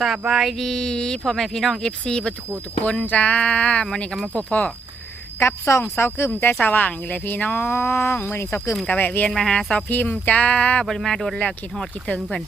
สบายดีพ่อแม่พี่น้องเอฟซีบัตุทุกคนจ้ามื่อนี้ก็มาพบพ่อกับซ่องเสากึมใจสว่างอยู่เลยพี่น้องมื่อนี้เสากึมกับแวะเวียนมาหาเสาพิมพ์จ้าบริมาโดนแล้วคิดฮอดคิดถึงเพิ่น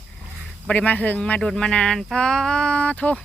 บริมาเฮงมาโดนมานานพ่อโทษ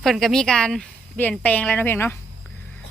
เพิ่นก็มีการเปลี่ยนแปลงแล้วเนาะเพียงเนาะ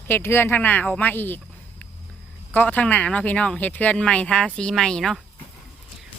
เหตุเทือนทางหน้าออกมาอีก เกาะทางหน้าเนาะพี่น้องเหตุเทือนใหม่ทาสีใหม่เนาะ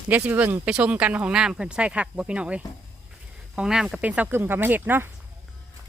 เดี๋ยวสิไปเบิ่งไปชมกันของน้ำเพิ่นใส่คักบ่พี่น้องเอ้ย ของน้ำก็เป็นเสากึ่มเขามาเห็ดเนาะ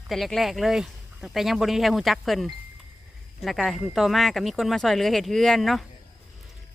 แต่แรกๆเลยตั้งแต่ยังบริมีใครหูจักเพิ่นแล้วก็ต่อมาก็มีคนมาซอยเหลือเห็ดเทือนเนาะ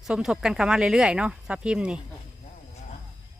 สมทบกันเข้ามาเรื่อยๆเนาะสาพิมนี่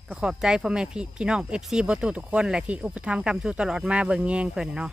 ก็ขอบใจพ่อแม่พี่พี่น้องเอฟซีบตูทุกคนแหละที่อุปถัมภ์คำสู้ตลอดมาเบิ่งแยงเพิ่นเนาะ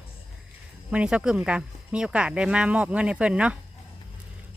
เมื่อนี้เสากึ่มกันมีโอกาสได้มามอบเงินให้เพิ่นเนาะ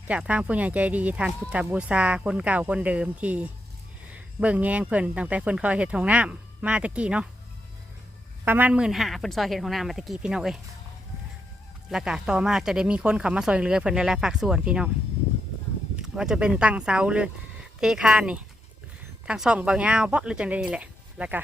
จากทางผู้ใหญ่ใจดีทานพุทธบูชาคนเก่าคนเดิมที่เบิ่งแยงเพิ่นตั้งแต่เพิ่นเคยเห็ดของน้ำมาตะกี้เนาะ ประมาณหมื่นหาเพิ่นซอยเห็ดของน้ำมาตะกี้พี่น้องเอ้ยแล้วก็ต่อมาจะได้มีคนเขามาซอยเรือเพิ่นหลายๆฝากส่วนพี่น้องว่าจะเป็นตั้งเสาหรือเทคานนี่ทางซ่องเบาเงาวเบาะหรือจังใดนี่แหละ แล้วก็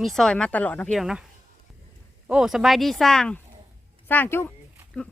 มีซอยมาตลอดเนาะพี่น้องเนาะโอ้สบายดีสร้าง สร้างจุ๊บ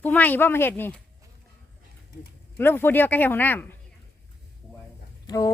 ผู้ใหม่บ่มาเห็ดนี่เริ่มผู้เดียวก็เห็ดของน้ำโอ้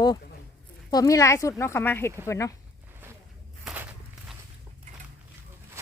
ผมมีหลายสุดเนาะเขามาเห็ดเพิ่นเนาะ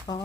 อ๋อ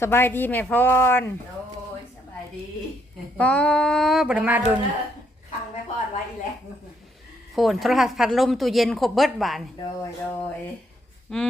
สบายดีแม่พรโอ้ยสบายดีก็บไดมาดนขังแม่พอดไว้อีแล้วโผนโทรทัศน์พัดลมตู้เย็นครบเบิดบานโดยโดยอื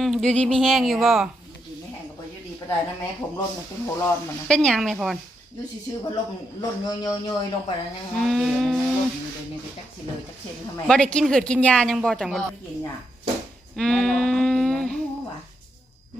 มอยู่ดีมีแห้งอยู่บ่อยู่ดีไม่แห้งก็บ่อยู่ดีปานใดนะแม่ผมล่นมันเป็นหัวร้อนมันนะเป็นหยังแม่พร อยู่ซื่อๆพัดลมล่นโยโยโยลงไปแล้วยังอืมเกลียวยังล่นอยู่เดี๋ยวนี้ก็จักสิเลยจักเช่นทำไมบ่ได้กินหืดกินยายังบ่จังบ่บ่ได้กินหยาอืมว่ะ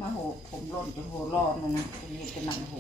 มาโหผมล่นจนหัวร้อนมันนะเป็นเห็ดเป็นหนังโห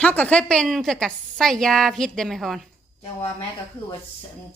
เฮาก็เคยเป็นเถือกับใส่ยาพิษได้ไหมพรจังว่าแม่ก็คือว่า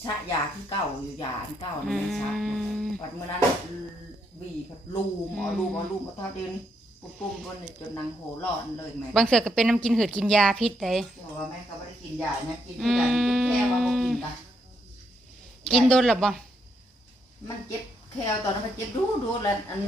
ชะยาที่เก่าอยู่ยาอันเก่าอืนั่นแหละชะมวัดเมื่อนั้นบีบลูมเอาลูมเอาลูมมาทอดเดียวนี้ ปุ๊บปุ๊บจนจนนางโหร้อนเลยแม่บางเถือก็เป็นน้ำกินหืดกินยาพิษได้เพราะว่าแม่ก็ไม่ได้กินยานะกินทุกอย่างกินแค่ว่าบ่กินตะกินโดนหรือบ่มันเจ็บแค่ตอนนั้นมันเจ็บดูดูแล้วอัน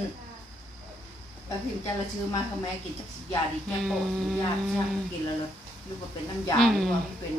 บางทีมันจะระชื่อมาเขาแม่กินจักสิยาดีแค่โปะยาช่างกินแล้วเลยหรือว่าเป็นน้ำยาหรือว่ามันเป็น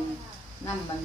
น้ำมัน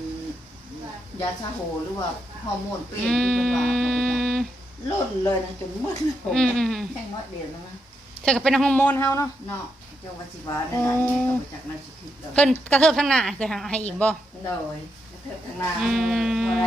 ยาชาโหหรือว่าฮอร์โมนเปลี่ยอืนหรือว่าเขาไปจักมล่นเลยนะจนมืดเลยผมอืมอืมอืมแค่น้อยเดียวนะนะเธอก็เป็นฮอร์โมนเฮาเนาะเนาะเจ้าวัชิวาเนี่ยนะเนี่ยก็มาจากนาชิคิดเลยเพิ่นกระเทิบทางหน้าคือทางให้อีกบ่โดยกระเทิบทางหน้าอืมเพราะอะไร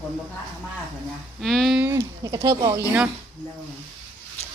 ผลบพระอามาเถอะนะอืมนี่กระเทิบออกอีกเนาะโดย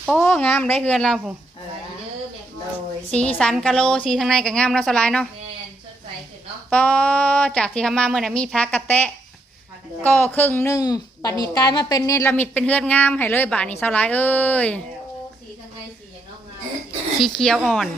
โอ้งามได้เฮือนเราผู้เออโดยสีสันกะโลสีทางในก็งามเนาะสลายเนาะแม่นสดใสขึ้นเนาะปอจากที่ทำมาเมื่อน่ะมีพักกระแตะก็ครึ่งหนึงบัดนี้กลายมาเป็นเนรมิตเป็นเฮือนงามให้เลยบาดนี้สลายเอ้ย สีเขียวอ่อน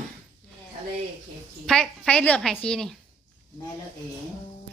ทะเลเคคีไผไผเลือกให้สีนี่แม่เลิกเอง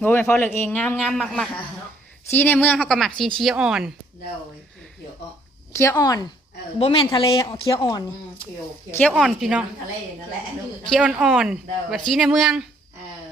โอ้ยพอเลือกเองงามงามมากๆสีในเมืองเขาก็มักสีเขียวอ่อนโดยเขียวๆอะเขียวอ่อนเออโบแมนทะเลเขียวอ่อนอืมเขียวเขียวอ่อนพี่น้องทะเลนั่นแหละลูกเขียวอ่อนๆแบบสีในเมืองเออ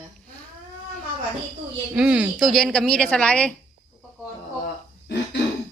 มาวันนี้ตู้เย็นอืมตู้เย็นก็มีได้สลายเลยอุปกรณ์ครก็บ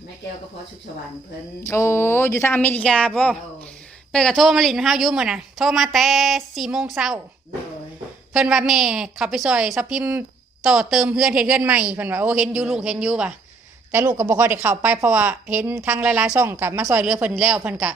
แม่แก้วก็พอชุกชวันเพิ่นโอ้อยู่ทางอเมริกาป่โดยเพิ่นก็โทรมาลินเฮาอยู่มื้อน่ะโทรมาแต่4โมงเช้าโดยเพิ่นว่าแม่เขาไปซอยซับพิมพ์ต่อเติมเพื่อนเฮ็ดเพื่อนใหม่เพิ่นว่าโอ้เห็นอยู่ลูกเห็นอยู่ว่ะแต่ลูกก็บ่ค่อยได้เข้าไปเพราะว่าเห็นทางหลายๆช่องก็มาซอยเหลือเพิ่นแล้วเพิ่นก็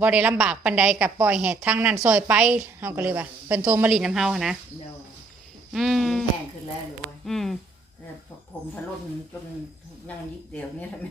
บ่ได้ลำบากปานใดก็ปล่อยให้ทางนั้นซอยไปเฮาก็เลยว่าเพิ่นโทรมาลินนํเฮาหั้นนะโดยอืมแห้งขึ้นแล้วเลยอืมแต่ผมพะล่นจนยังยิบเดียวนี่แหละแม่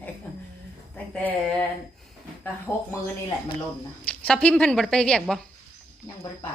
ตั้งแต่ตั้งหกมือนี่แหละมันล่นนะซับพิมพ์เพิ่นบ่ได้ไปเวียกบ่ยังบริไป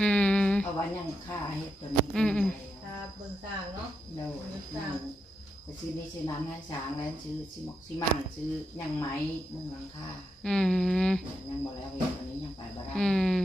อืมเอาไว้ยังค่าเฮ็ดจนนี้อืมอืม ตาเบิ่งสร้างเนาะ เดี๋ยวนั่งไปซื้อนี่ซื้อน้ำงานสางแล้วซื้อซื้อหมอกซื้อมั่งซื้อยังไม้มุงหลังคาอืมยังบ่แล้วเองวันนี้ยังไปบ่ได้อืม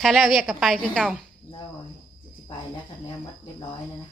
ค่ะแล้วเวียกก็ไปคือเก่าแล้วจะไปแล้วคันแล้วหมดเรียบร้อยแล้วนะ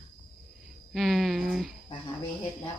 อืมไปหาเวเฮ็ดแล้ว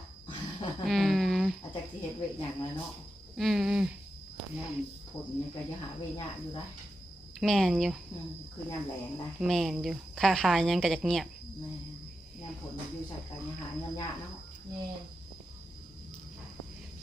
อืมอาจจะที่เฮ็ดเวทอย่างแล้วเนาะอืมย่ามผลนี่ก็จะหาเวญะอยู่ได้แม่นอยู่ อืมคือย่ามแหลงได้แม่นอยู่ค่าขายยังก็จะเงียบ แม่ย่ามผลอยู่ใส่กันยังหาเงินยะเนาะแม่น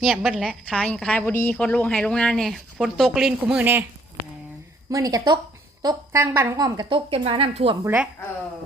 เงียบเบิดแล้วขายยังขายบ่ดีคนลงให้โรงงานแน่ฝนตกลิ้นคู่มือแน่แม่นมื้อนี้ก็ตกตกทางบ้านของอ้อมก็ตกจนว่าน้ำท่วมพุ่นแหละเออ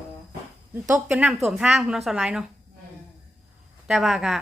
ตกจนน้ำท่วมทางพุ่นเนาะสลายเนาะอืม แต่ว่าก็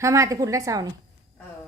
ถ้ามาแต่พุ่นได้เช้านี่เออ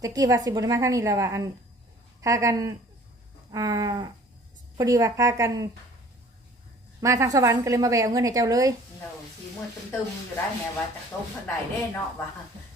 ตะกี้ว่าสิบ่ได้มาทางนี้แล้วว่าอันพากันอ่าพอดีว่าพากัน มาทางสวรรค์ก็เลยมาแบกเอาเงินให้เจ้าเลยเราสีมืดตึมๆอยู่ได้แม่ว่าจากต้มทางใดเด้เนาะว่า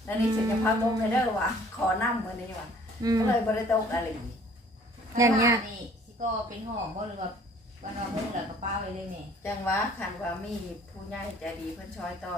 นั่นนี่ฉันจะพาต้มเลยเด้อว่าขอน้ำมื้อนี้ว่าอืมก็เลยบ่ได้ต้มอะไรนั่นเนี่ยนี่สิก็เป็นหอมบ่หรือว่าวันเอามุ่งแล้วก็ป้าไว้เลยนี่จังว่าคันว่ามีผู้ใหญ่ใจดีเพิ่นช่วยต่อ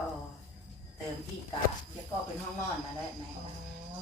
เติมอีกกะจะก็เป็นห้องนอนมาได้ไหมอ๋อ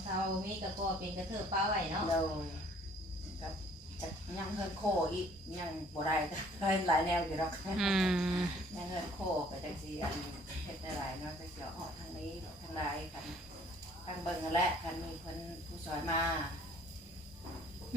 เท่ามีก็ก็เป็นกระเทิบป้าไว้เนาะเรากับจะยังเฮินโคอีกยังบ่ได้หลายแนวอยู่หรอกอืมยังเฮินโคก็จังซี่อันเฮ็ดได้หลายเนาะจังสิเอาออกทางนี้ทางใดคันทางเบิ่งนั่นแหละคันมีเพิ่นผู้ช่วยมา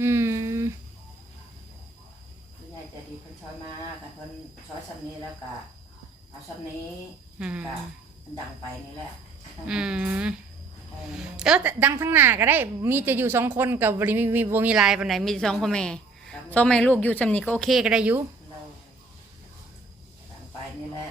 อืมผู้ใหญ่ใจดีเพิ่นช่วยมาคันเพิ่นช่วยซำนี้แล้วก็เอาซำนี้อืมก็ มันดังไปนี่แหละอืมเออเออแต่ดังทั้งหน้าก็ได้ มีจะอยู่สองคนกับบริมีมีบ่มีหลายปานใดมีแต่สองพ่อแม่สองแม่ลูกอยู่สำนี้ก็โอเคก็ได้อยู่เราดังไปนี่แหละ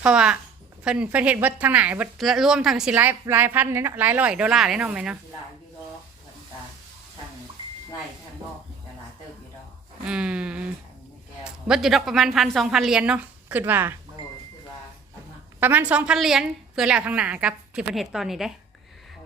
เพราะว่าเพิ่นเพิ่นเฮ็ดเบิดทั้งหน้าเบิดรวมทั้งสิหลายหลายพันเลยเนาะหลายร้อยดอลลาร์เลยเนาะแม่เนาะสิหลายอยู่ดอกเพิ่นก็ทางไร่ทางนอกนี่ก็หลายเติบอยู่ดอกอืมทางแม่แก้วเขาเบิดอยู่ดอกประมาณพันสองพันเหรียญเนาะคิดว่า โดยคือว่าทำมา ประมาณสองพันเหรียญเพื่อแล้วทางหน้ากับที่ประเทศตอนนี้ได้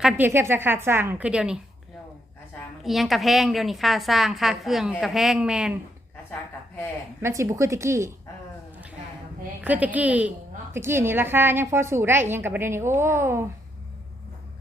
คันเปรียบเทียบราคาสร้างคือเดียวนี้โดยกาซามันอีหยังกระแพงเดียวนี้ค่าสร้างค่าเครื่องกระแพงแมนกาซากับแพงมันสิบุคือตะกี้เออแม่แพงคือตะกี้เนาะตะกี้นี่ราคายังพอสู่ได้อีหยังกับประเด็นนี้โอ้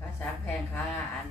กาซาแพงค่ะอัน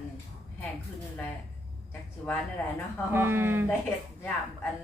แห้งขึ้นแหละจักสิวานี่แหละเนาะอืมได้เฮ็ดยามอัน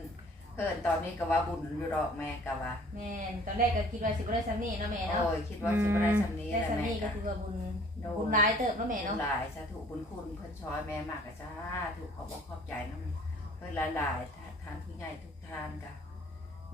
เพิ่นตอนนี้ก็ว่าบุญอยู่ดอกแม่ก็ว่าแม่นตอนแรกก็คิดว่าสิบ่ได้ซ้ำนี่เนาะแม่เนาะโอ้ยคิดว่าสิบ่ได้สำนี้ได้แหละซ้ำแม่นี่ก็ก็ถือว่าบุญโดนบุญร้ายเติบเนาะแม่แม่เนาะหลายสาธุบุญคุณเพิ่นช่วยแม่มากกะจ้าถูกขอบอกขอบใจนำเพิ่นหลายๆทาทานผู้ใหญ่ทุกทานกะ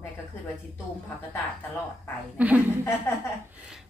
แม่ก็คือว่าสิตูมผักกระตาดตลอดไปนะ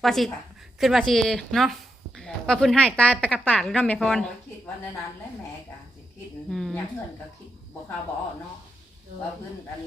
ว่าสิขึ้นว่าสิเนาะว่าเพื้นให้ตายไปกับตาดแล้วเนาะแม่พร โอ้ยคิดวันนั้นและแม่กะสิคิดอืมหยังเงินก็คิดบ่ค่าบ่ออกเนาะ ว่าเพิ่นอัน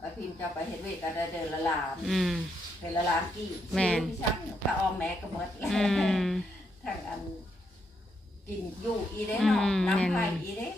ว่าพิมพ์จะไปเฮ็ดเวทก็ได้เดือนละล้านอืมเป็นละล้านกี่แม่นซื้อที่ช่างพระออมแม่ก็หมดแล้วอืมทั้งอันกินอยู่อีเด้เนาะอืมน้ำไผ่แม่น อีเด้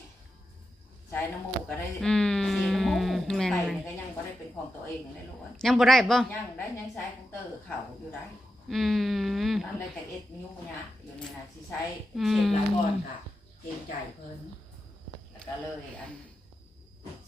ใช้น้ำมูกก็ได้อืมเสียน้ำมูกแม่นไผ่นี่ก็ยังบ่ได้เป็นของตัวเองเลยลูกอะยังบ่ได้บ่ยังได้ยังใช้ของเตอร์เขาอยู่ได้ อืม นั่นเลยแต่เอ็ดนิ้วเนี่ยอยู่ในนั้นสิใช้อืมเสร็จแล้วก่อนค่ะเกรงใจเพิ่นแล้วก็เลยอัน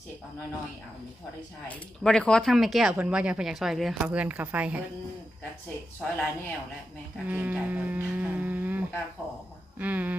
เสร็จเอาน้อยๆเอานี่พอได้ใช้บ่ได้ขอทั้งแม่แก้วเพิ่นว่าอยากเพิ่นอยากซอยเรือเขาเพื่อนเขาไฟให้เพิ่นกัเสร็จซอยหลายแนวและแม่ก็อืเกรงใจเพิ่นมบ่กล้าขออืม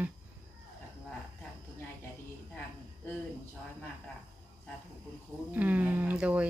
แต่ว่าทางคุณยายใจดีทางอื่นช้อยมากอะสาธุบุญคุณอืมโดย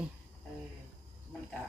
เออมันก็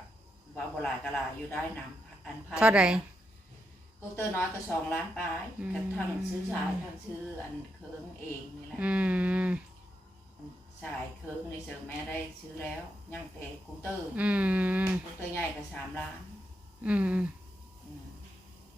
ว่าโบราณกะลาอยู่ได้นำอันไพ่เท่าใดกูเตอร์น้อยก็สองล้านปลายอืมกับทั้งซื้อสายทั้งซื้ออันเคิงเองนี่แหละอืม สายเคิงในเสริมแม่ได้ซื้อแล้วยังแต่กูเตอร์อืมกูเตอร์ใหญ่ก็สามล้านอืม อืม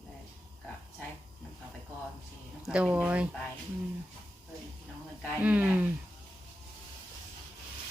แล้วก็ใช้น้ำเขาไปก่อนสิน้ำเขาโดยไปอืมเพิ่นพี่น้องเงินใกล้อืนี่แหละม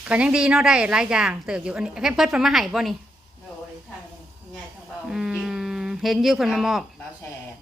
ก็ยังดีเนาะได้หลายอย่างเติบอยู่อันนี้เพิ่นเพิ่นเพิ่นมาให้บ่นี่โดยทางคุณยายทางเบาอืจิ๊กมเห็นอยู่เพิ่นมามอบ เบาแสน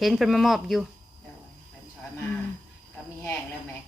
เห็นเพิ่นมามอบอยู่ โดยเป็นช้อยมา ก็มีแห้งแล้วแม่กะ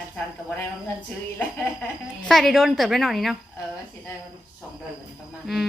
คันชันก็บ่ได้เงินซื้ออีกแล้วใส่ได้โดนเติบได้หน่อยนี่เนาะเออสิได้มันส่งเดือนประมาณอื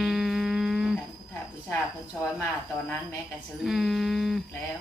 นี้มการพุทธบูชาคนช้อยมาตอนนั้นแม่ก็ซื้ออืมแล้ว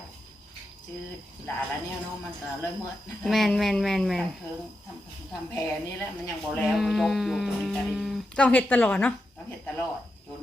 ซื้อหลานละเนี่ยเนาะมันก็เลยหมดแม่นแม่นแม่นแม่นทำเพิงทำทำแพรนี่แหละมันยังบ่แล้วก็ยกอยู่ตรงนี้ก็ดีต้องเฮ็ดตลอดเนาะต้องเฮ็ดตลอดจน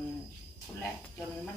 พุ่นแหละจนมัน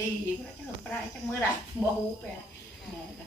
ดีก็จะเกิดปลายจักมื้อใดบ่ฮู้ไปแม่ก็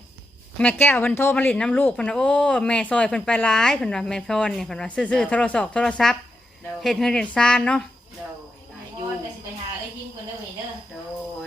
แม่แก้วเพิ่นโทรมาลิ้นน้ำลูกเพิ่นว่าโอ้แม่ซอยเพิ่นไปหลายเพิ่นว่าแม่พรนี่เพิ่นว่าซื้อๆโทรศัพท์โทรศัพท์เด้อเฮ็ดเฮือนเฮ็ดซ่านเนาะเด้อหลายอโยยู่นก็สิไปหาเอ้ยยิงคนเด้อเว้ยเด้อโด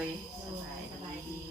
ยสบายสบายดี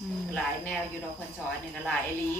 อืมหลายแนวอยู่ดอกคนซอยนี่ก็หลายอหลี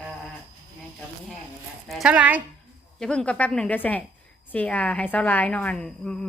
ก็แม่ก็มีแห้งนี่แหละได้เท่าไหร่จะพึ่งก็แป๊บหนึ่งเดี๋ยวสิให้สิอ่าให้เซาไลน์เนาะอัน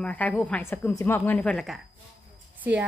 มาถ่ายรูปให้สกึมสิมอบเงินให้เพิ่นและกะเสีย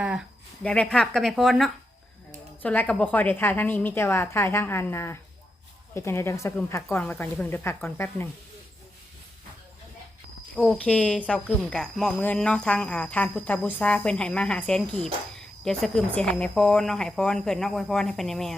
อยากได้ภาพกับแม่พรเนาะ ส่วนแรกกับบ่คอยได้ถ่ายทางนี้มีแต่ว่าถ่ายทางอันนะเดจังได๋เดี๋ยวสกึมพักก่อนไว้ก่อนจะเพิ่งเดี๋ยวพักก่อนแป๊บหนึ่งโอเคเซากึมกะหมอบเงินเนาะทางอ่าทานพุทธบูชาเพิ่อนให้มาหาแสนกีบ เดี๋ยวสกึมสิให้แม่พรเนาะให้พรเพิ่อนนาะอวยพรให้เพิ่นได้แม่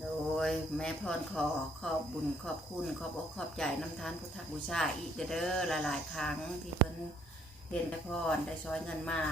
โดยแม่พรขอขอบบุญขอบคุณขอบอกขอบใจน้ำทานพุทธบูชาอีกเด้อหลายๆ ครั้งที่เพิ่นเห็นได้พรได้ซอยเงินมา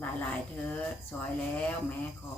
หลายๆเธอซอยแล้วแม่ขอ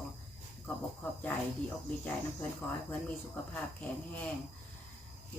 ขอบอกขอบใจดีอกดีใจนะเพื่อนขอให้เพื่อนมีสุขภาพแข็งแรง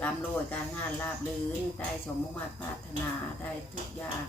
ร่ำรวยการงานราบรื่นได้สมมุ่งมั่นปรารถนาได้ทุกอย่าง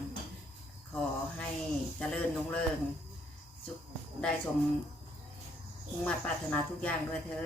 ขอให้เจริญรุ่งเรืองได้สมมุ่งมาปรารถนาทุกอย่างด้วยเถิ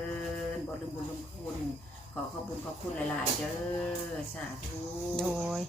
นบทลืมบุญลืมคุณ ขอขอบุญขอบคุณหลาย ๆ เด้อสาธุโดย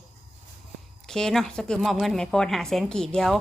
โอเคเนาะสกึมมอบเงินให้แม่พรหาแสนกีบเดียว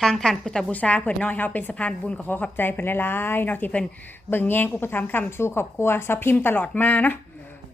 ทางท่านพุทธบูชาเพิ่นน้อยเฮาเป็นสะพานบุญก็ขอขอบใจเพิ่นหลายๆเนาะที่เพิ่นเบิ่งแยงอุปถัมภ์คำสู่ครอบครัวสาวพิมพ์ตลอดมาเนาะ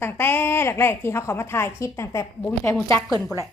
ตั้งแต่แรกๆที่เฮาเขามาถ่ายคลิปตั้งแต่บุญแพฮูจักเพิ่นพุ่นแหละ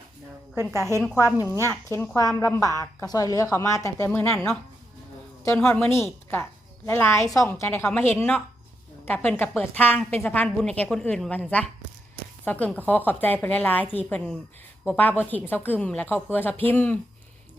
เพิ่นก็เห็นความยุ่งยากเห็นความลำบากก็ซอยเหลือเขามาตั้งแต่มื้อนั้นเนาะจนฮอดมื้อนี้ก็หลายๆช่องจังได้เขามาเห็นเนาะก็เพิ่นก็เปิดทางเป็นสะพานบุญให้แก่คนอื่นว่าซั่นซะสาวกึมก็ขอขอบใจเพิ่นหลายๆที่เพิ่นบ่ป้าบ่ถิ่มสาวกึมและครอบครัวสาวพิมพ์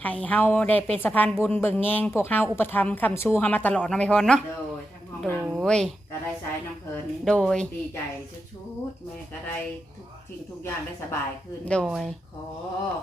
ให้เฮาได้เป็นสะพานบุญเบิ่งแยงพวกเฮาอุปถัมภ์คำชูเฮามาตลอดเนาะไม่พรเนาะ โดยทั้งห้องโดน้ยำก็ได้ใช้น้ำเพลินโดย ดีใจชุดๆแม่ก็ได้ทุกสิ่งทุกอย่างได้สบายขึ้น โดย ขอ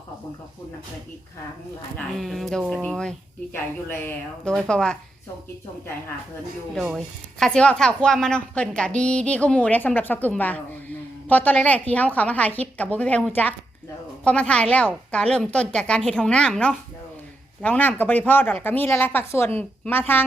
ขอบคุณขอบคุณน้ำเพลินอีกครั้งหลายอืๆมเถิโดก็ดียดีใจอยู่แล้วโดยเพราะว่า ชงกิจชงใจหาเพลินอยู่โดยค่าสิเว่าเท่าความมาเนาะ เพิ่นก็ดีดีกว่าหมู่ได้สำหรับสาวกึมว่า โดยแม่พอตอนแรกๆที่เฮาเข้ามาถ่ายคลิปกับบ่มีแพงฮู้จัก โดยพอมาถ่ายแล้วก็เริ่มต้นจากการเฮ็ดห้องน้ำเนาะโดยแล้วห้องน้ำก็บ่ได้พอดอกก็มีหลายๆภาคส่วนมาทาง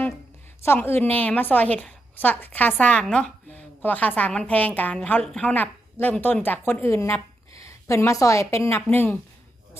ช่องอื่นแน่มาซอยเฮ็ดสะค่าสร้างเนาะโดยเพราะว่าค่าสร้างมันแพงกันเฮาเฮานับเริ่มต้นจากคนอื่นนับเพิ่นมาซอยเป็นนับหนึ่ง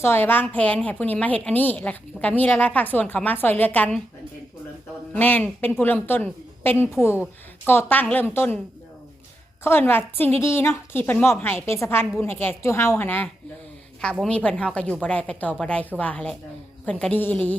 ซอยวางแผนให้ผู้นี้มาเฮ็ดอันนี้แล้วก็มีหลายๆภาคส่วนเขามาซอยเรือกัน เพิ่นเป็นผู้เริ่มต้นเนาะแม่นเป็นผู้เริ่มต้นเป็นผู้ก่อตั้งเริ่มต้นโดย เขาเอิ้นว่าสิ่งดีๆเนาะที่เพิ่นมอบให้เป็นสะพานบุญให้แก่จูเฮาหั่นนะโดยถ้าบ่มีเพิ่นเฮาก็อยู่บ่ได้ไปต่อบ่ได้คือว่าหั่นแหละโดยเพิ่นก็ดีอีหลี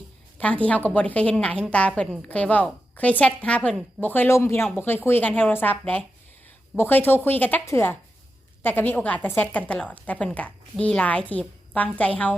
ทางที่เฮาก็บ่ได้เคยเห็นหน้าเห็นตาเพิ่นเคยเว้าเคยแชทหาเพิ่นบ่เคยล่มพี่น้องบ่เคยคุยกันโทรศัพท์ได้บ่เคยโทรคุยกันจักเทื่อแต่ก็มีโอกาสแต่แชทกันตลอด แต่เพิ่นก็ดีหลายที่วางใจเฮา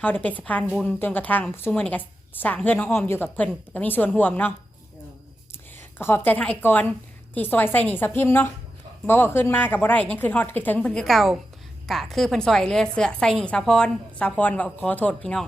เฮาได้เป็นสะพานบุญจนกระทั่งซุมื้อนี้ก็สร้างเฮือนน้องอ้อมอยู่กับเพิ่นก็มีส่วนร่วมเนาะโดยก็ขอบใจทางไอ้กรที่ซอยใส่หนีสะพิมพ์เนาะ บอกว่าขึ้นมากับบ่ได้ยังขึ้นฮอดขึ้นถึงเพิ่นคือเก่ากะคือเพิ่นซอยเรือเสือใส่หนีสาวพรสาวพรว่าขอโทษพี่น้อง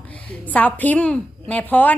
สาวพิมพ์ แม่พร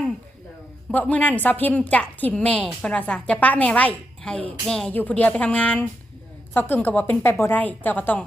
บอกมื้อนั้นสาวพิมพ์จะถิ่มแม่เพิ่นว่าซะจะปะแม่ไว้ให้แม่อยู่ผู้เดียวไปทำงานสาวกึมก็บอกเป็นไปบ่ได้เจ้าก็ต้อง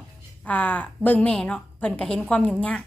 อ่าเบิ่งแม่เนาะเพิ่นก็เห็นความยุ่งยาก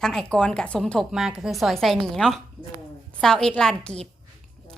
ทางไอกรก็สมทบมาก็คือซอยใส่หนีเนาะสาวเอ็ดล้านกีบ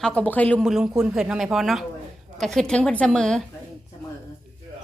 เฮาก็บ่เคยลุมบุญลุมคุณเพิ่นเนาะแม่พรเนาะก็คือถึงเพิ่นเสมอ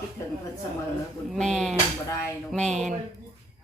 คิดถึงเพิ่นเสมอบุญคุณแม่ บ่ได้ลูกแม่น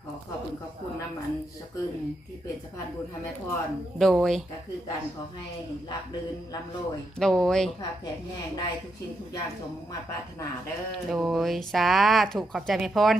ขอขอบคุณขอบคุณน้ำมันสกุลที่เป็นสะพานบุญให้แม่พร โดย ก็คือการขอให้รับลื่นร่ำรวยโดย สุขภาพแข็งแรงได้ทุกชิ้นทุกอย่างสมมาตรปรารถนาเด้อโดยสาถูกขอบใจแม่พร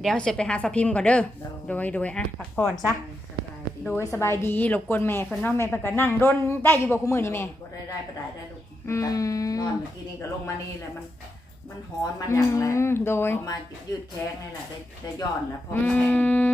เดี๋ยวจะไปหาสาวพิมพ์ก่อนเด้อโดยโดยอะพักผ่อนซะสบายดีโดยสบายดีรบกวนแม่เพิ่นเนาะแม่เพิ่นก็นั่งดนได้อยู่บ่คุมื้อนี่แม่ บ่ได้ได้บ่ได้ได้ลูกอืม นอนเมื่อกี้นี้ก็ลงมานี่แหละมัน มันฮ้อนมันอืหยังแหละมโดยพอมายืดแข้งนี่แหละได้ได้ย้อนแล้วพออืมาแข้ง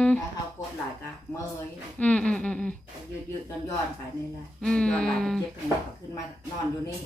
มถ้าเขากดหลายก็เมื่อยอืมอืมอืมอืมยืดยืดย้อนย้อนไปนี่แหละอืมย้อนหลายก็เจ็บตรงนี้ก็ขึ้นมานอนอยู่นี่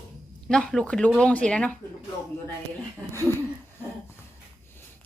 เนาะลุกขึ้นลุกลงสิแล้วเนาะคือลุกลงอยู่ในนี้แหละ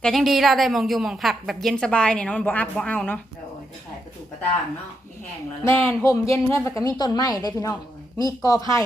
ก็ยังดีเราได้มองอยู่มองพักแบบเย็นสบายเนี่ยเนาะมันบ่อัพบ่เอาเนาะโดยได้ถ่ายประตูประต่างเนาะมีแห้งแล้วล่ะแม่นห่มเย็นเพื่อนก็มีต้นไม้ได้พี่น้องมีกอไผ่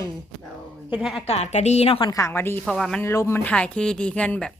โดย เฮ็ดให้อากาศก็ดีเนาะค่อนข้างว่าดี เพราะว่ามันลมมันถ่ายที่ดีเกินแบบ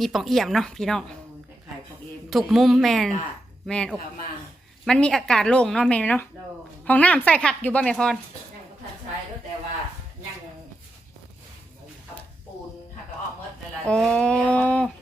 มีปล่องเอี่ยมเนาะพี่น้องโดยได้ขายของเองทุกมุมแม่นแม่นอก เอามามันมีอากาศโล่งเนาะแม่เนาะโดยห้องน้ำใส่คักอยู่บ่แม่พร ยังก็ทันใช้แล้วแต่ว่ายังเอาปูนหักก็ออกหมดเลยล่ะโอ้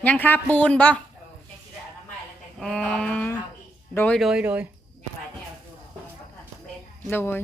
ยังคาปูนบ่ เออจังสิได้อนามัยแล้วจังสิได้ต่อแล้วเอาอีกโดยโดยโดยยังหลายแนวอยู่มันก็ทันสำเร็จโดย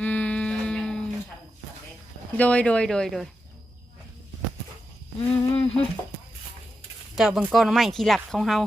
อืมโดยโดยโดยโดยอืมเจ้าเบิ่งก้อนหน่อไม้ที่หลักของเฮา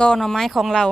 ก้อนหน่อไม้ของเรา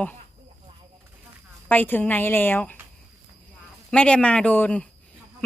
ไปถึงไหนแล้ว ไม่ได้มาโดน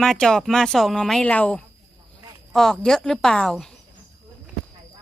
มาจอบมาส่องหน่อไม้เรา ออกเยอะหรือเปล่า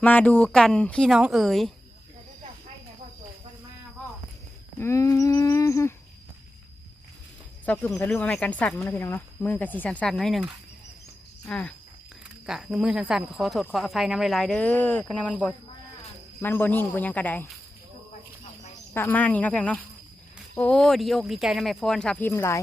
มาดูกันพี่น้องเอ๋ยอืม เสากึ่มก็ลืมเอาไม้กันสั่นมันนะพี่น้องเนาะมือกับสีสั่นๆหน่อยหนึ่งอะกะมือสั่นๆก็ขอโทษขออภัยน้ำลายๆเด้อคะมันบดมันบนิ่งบนยังกระไดประมาณนี้เนาะพี่น้องเนาะโอ้ดีอกดีใจนะแม่พรสาพิมพ์หลาย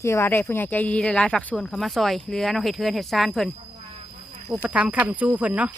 ที่ว่าได้ผู้ใหญ่ใจดีหลายๆฝักส่วนเขามาซอยเหลือเนาะเห็ดเทือนเห็ดซานเพิ่นอุปถัมภ์คำจู้เพิ่นเนาะ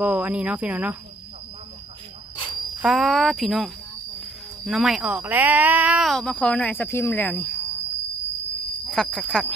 บ่อันนี้เนาะพี่น้องเนาะป้าพี่น้อง น้ำใหม่ออกแล้ว มาขอหน่อยสะพิมพ์แล้วนี่คักคักคัก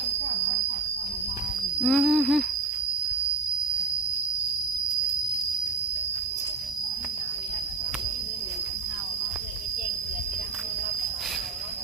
อือหือ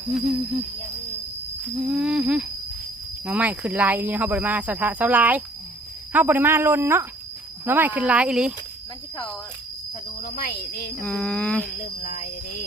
อือหือหืออือหือหน้ำใหม่ขึ้นลายอีหลีเนาะเขาบริมาสะทะเสาลายเขาบริมาลนเนาะหน้ำใหม่ขึ้นลายอีหลีมันที่เขาถ้าดูเนาะไม่เด้อืมเริ่มลายเลยเด้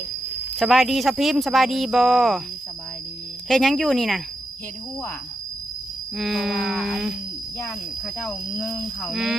สบายดีสะพิมพ์สบายดีบอสบายดีเฮ็ดหยังอยู่นี่นะเห็ดหัวอืเพราะว่าอัมนย่านเขาเจ้าเงิงเขาอื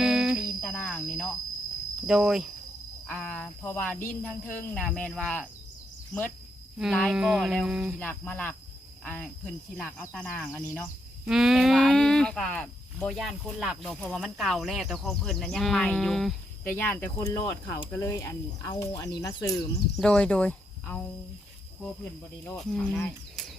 ในในมตีนตะนางนี่เนาะโดยอ่าเพราะว่าดินทั้งเทิงนะแมนว่าเมดอืมลายก็แล้วสีหลักมาหลักอ่าเพิ่นสีหลักเอาตะนางอันนี้เนาะอืมแต่ว่าอันนี้เขาก็บ่ย่านคนหลักดอกเพราะว่ามันเก่าแล้วแต่ของเพิ่นนั้นยังใหม่อยู่ แต่ย่านแต่คนโลดเขาก็เลยอันเอาอันนี้มาเสริม โดยโดย เอาพวกเพื่อนบริโลดอืมเขาได้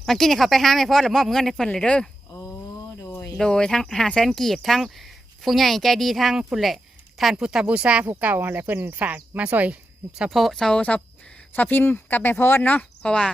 เมื่อกี้นี่เขาไปหาแม่พ่อแล้วมอบเงินให้เพิ่นเลยเด้อ โอ้โดย โดยทั้งหาแสนกีบทั้งผู้ใหญ่ใจดีทั้งผู้แหละท่านพุทธบูชาผู้เก่าอะไรเพิ่นฝากมาซอยสะโพเสาเสาเสาพิมพ์กับแม่พ่อเนาะเพราะว่า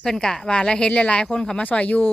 เพิ่นกะว่าแล้วเห็นหลายๆคนเขามาซอยอยู่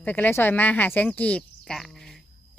เพิ่นก็เลยซอยมาหาแสนกีบกะ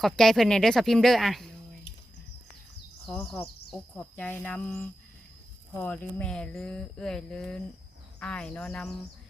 ขอบใจเพิ่นในเด้อเสาพิมพ์เด้ออะโดยขอขอบอกขอบใจนำพ่อหรือแม่หรือเอื้อยหรือ อ้ายเนาะน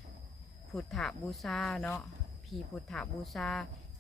ำพุทธบูชาเนาะพี่พุทธบูชา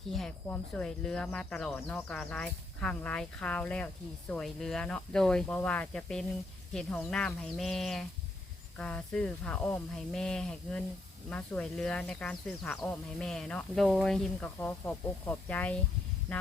ที่ให้ความสวยเหลือมาตลอดเนาะกะลายข้างลายข้าวแล้วที่สวยเหลือเนาะโดย บ่ว่าจะเป็นเห็ดของน้ำให้แม่ก็ซื้อผ้าอ้อมให้แม่ให้เงินมาสวยเหลือในการซื้อผ้าอ้อมให้แม่เนาะ โดย ทีมก็ขอขอบอกขอบใจน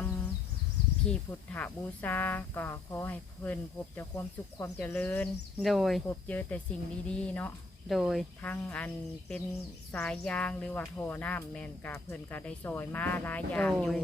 ำพี่พุทธบูชาก็ขอให้เพิ่นพบแต่ความสุขความเจริญ โดย พบเจอแต่สิ่งดีๆเนาะ โดย ทั้งอันเป็นสายยางหรือว่าท่อน้ำแม่นกะเพิ่นก็ได้ซอยมาหลายอย่างอยู่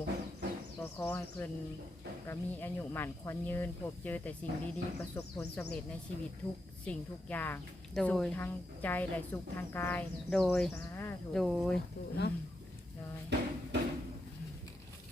ก็ขอให้เพิ่นก็มีอายุหมันควันยืน พบเจอแต่สิ่งดีๆ ประสบผลสำเร็จในชีวิตทุกสิ่งทุกอย่างโดสุขย ทางใจและสุขทางกายโดย สาธุโดยเนาะโดย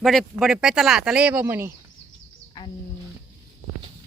บ่ได้บ่ได้ไปตลาดตะเล่บ่มื้อนี้อัน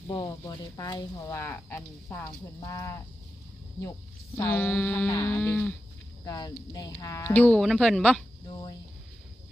บ่บ่ได้ไปเพราะว่าอันสร้างเพิ่นมา หยกเสาข้างหน้าดิก็ได้หาอยู่น้ำเพิ่นบ่โดย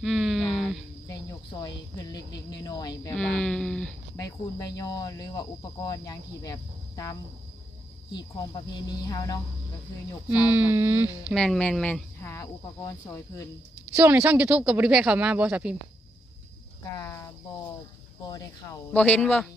อืก็มได้หยกซอยเพิ่นเล็กๆน้อยๆแบบอืว่า มใบคูนใบย่อหรือว่าอุปกรณ์หยังที่แบบตามหีดของประเพณีเฮาเนาะก็คือหยกอืเสาก็มคือแม่นแม่นแม่นหาอุปกรณ์ซอยเพิ่นช่วงในช่อง YouTube กับบริเพศเข้ามาบ่สาวพิมพ์ก็บ่บ่ได้เข้าบ่เห็นบ่ หลาย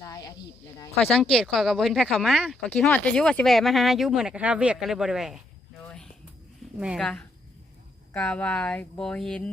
หลายอาทิตย์แล้วได้ คอยสังเกตคอยกับบ่เห็นแพคเข้ามาขอยคิดฮอดจะอยู่ว่าสิแวะมาหาอยู่มื้อน่ะก็คาเวียกก็เลยบ่ได้แวะโดยแม่นกะกะว่าบ่เห็น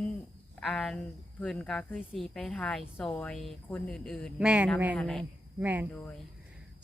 อ่านเพิ่นก็คือสีไปถ่ายซอยคนอื่นๆแม่นำแม่นนั่นแหแม่ละนแม่นโดย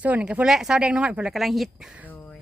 ส่วนนี้ก็พุ่นแหละสาวแดงน้อยพุ่นแหละกำลังฮิต โดย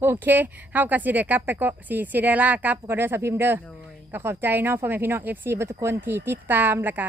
โอเคเฮาก็สิได้กลับไปก็สิสิได้ลากลับก็เด้อสาวพิมพ์เด้อ โดย ก็ขอบใจเนาะพ่อแม่พี่น้อง FC เบ่ทุกคนที่ติดตามแล้วก็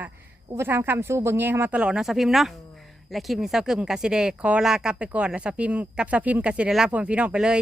อุปถัมภ์คำสู้เบิ่งแยงเข้ามาตลอดเนาะสาวพิมพ์เนาะ โดย และคลิปนี้เซากึมกับสิเดขอลากลับไปก่อน แล้วสาวพิมพ์กับสาวพิมพ์กับสิเดลาพ่อแม่พี่น้องไปเลย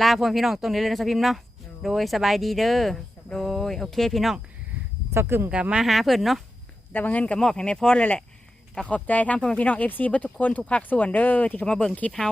ลาพ่อแม่พี่น้องตรงนี้เลยนะสาวพิมพ์เนาะโดยสบายดีเด้อโดยโอเคพี่น้องเซากึมกับมาหาเพิ่นเนาะแต่ว่าเงินกับมอบให้แม่พ่อเลยแหละก็ขอบใจทั้งพ่อแม่พี่น้อง FC เบ่ทุกคนทุกภาคส่วนเด้อที่เข้ามาเบิ่งคลิปเฮา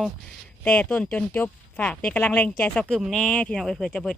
แต่ต้นจนจบฝากเป็นกำลังแรงใจเซากึมแน่พี่น้องเอ้ยเผื่อจะเบิด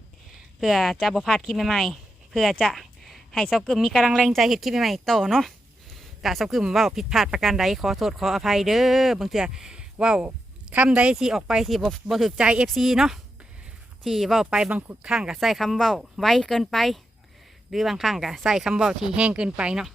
เพื่อจะบ่พลาดคลิปใหม่ๆเพื่อจะให้เซากึมมีกำลังแรงใจเฮ็ดคลิปใหม่ๆต่อเนาะ กะเซากึมว่าผิดพลาดประการใดขอโทษขออภัยเด้อบางเถื่อว่าคำใดที่ออกไปที่บ่บ่ถึกใจเอฟซีเนาะที่ว้าไปบางครั้งก็ใส่คำว้าไว้เกินไป หรือบางครั้งก็ใส่คำว้าที่แห้งเกินไปเนาะ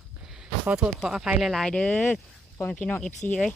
ขอโทษขออภัยหลาย ๆ เด้อพ่อแม่พี่น้องเอฟซีเอ้ย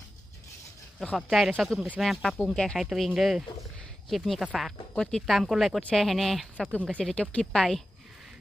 ก็ขอบใจและเซากึมก็สิพยายามปรับปรุงแก้ไขตัวเองเด้อคลิปนี้ก็ฝากกดติดตามกดไลค์กดแชร์ให้แน่เซากึมก็สิได้จบคลิปไป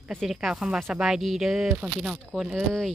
ก็สิได้กล่าวคำว่าสบายดีเด้อพ่อพี่น้องทุกคนเอ้ย